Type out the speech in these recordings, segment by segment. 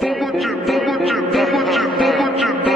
Bubba Jim, Boom boom boom boom boom boom!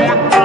Yeah.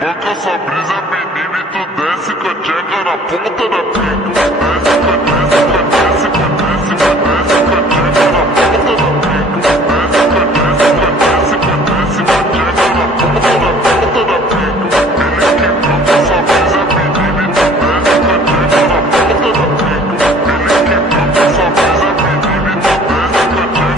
É Banca essa brisa, menina, e tu desce com a tcheca na ponta da pica.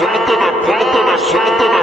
suéltala, suéltala, suéltala.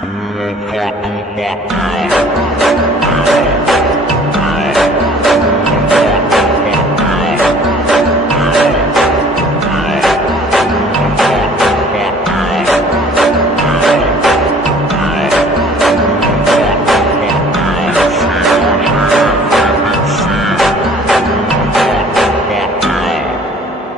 I'm gonna go get that back.